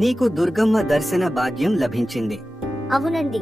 నీకు దుర్గమ్మ దర్శన భాగ్యం లభించింది. అవునండి.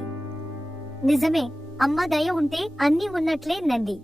నిజమే అమ్మ దయ ఉంటే అన్ని ఉన్నట్లే నంది.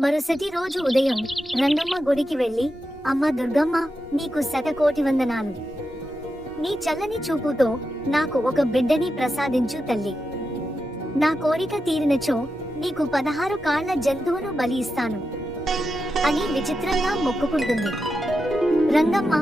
మరుసటి రోజు ఉదయం రంగమ్మ గుడికి వెళ్ళి అమ్మ దుర్గమ్మ నీకు శతకోటి వందనాలు. నీ చల్లని చూపుతో నాకు ఒక బిడ్డని ప్రసాదించు తల్లి. నా కోరిక తీరినచో నీకు పదహారు కాళ్ళ జంతువును బలి ఇస్తాను. అని విచిత్రంగా మొక్కుకుంటుంది. రంగమ్మ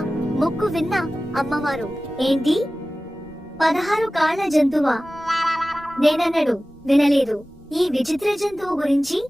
మొక్కు విన్న అమ్మవారు ఏంటి? పదహారు కాళ్ళ జంతువా? నేనన్నడు వినలేదు. ఈ విచిత్ర జంతువు గురించి?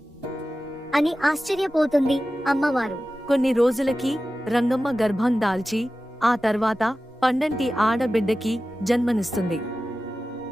అని ఆశ్చర్యపోతుంది అమ్మవారు. కొన్ని రోజులకి రంగమ్మ గర్భం దాల్చి ఆ తర్వాత పండంటి ఆడబిడ్డకి జన్మనిస్తుంది.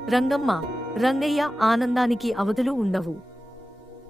రంగమ్మ రంగయ్య ఆనందానికి అవధులు ఉండవు.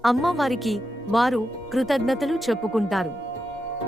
అమ్మవారికి వారు కృతజ్ఞతలు చెప్పుకుంటారు.